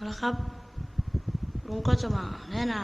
เอาละครับลุงก็จะมาแนะน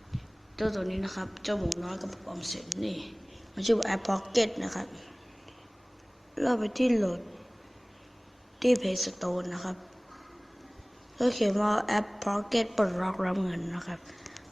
ำเจ้าตัวนี้นะครับ เจ้าหมูน้อยกับปอมสินนี่ มันชื่อว่าแอปพ็อกเก็ตนะครับ เราไปที่โหลดที่เพจสโตนนะครับก็เขียนว่าแอปพ็อกเก็ตปลดล็อกรับเงินนะครับ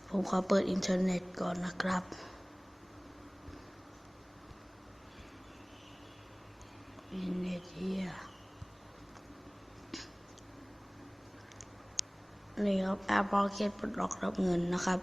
ผมขอเปิดอินเทอร์เน็ตก่อนนะครับอินเทอร์เนี่ครับแอป Pocket ปลดล็อกรับเงินนะครับ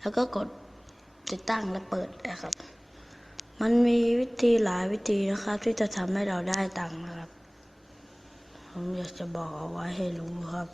แล้วก็กดติดตั้งและเปิดนะครับ มันมีวิธีหลายวิธีนะครับ ที่จะทำให้เราได้ตังค์นะครับ ผมอยากจะบอกเอาไว้ให้รู้ครับ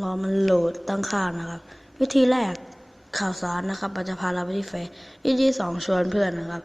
รอมันโหลดตั้งค่านะครับ วิธีแรกข่าวสารนะครับมันจะพาเราไปที่เฟซวิธีสองชวนเพื่อนนะครับ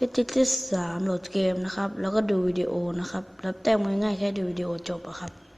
วิธีที่สามโหลดเกมนะครับ แล้วก็ดูวิดีโอนะครับ รับแต้มง่ายๆแค่ดูวิดีโอจบอะครับ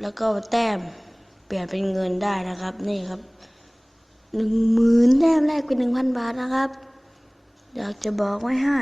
แล้วก็แต้มเปลี่ยนเป็นเงินได้นะครับ นี่ครับหนึ่งหมื่นแต้มแรกเป็นหนึ่งพันบาทนะครับ อยากจะบอกไว้ให้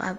ครับ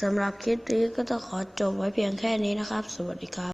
สำหรับคลิปนี้ก็ต้องขอจบไว้เพียงแค่นี้นะครับ สวัสดีครับ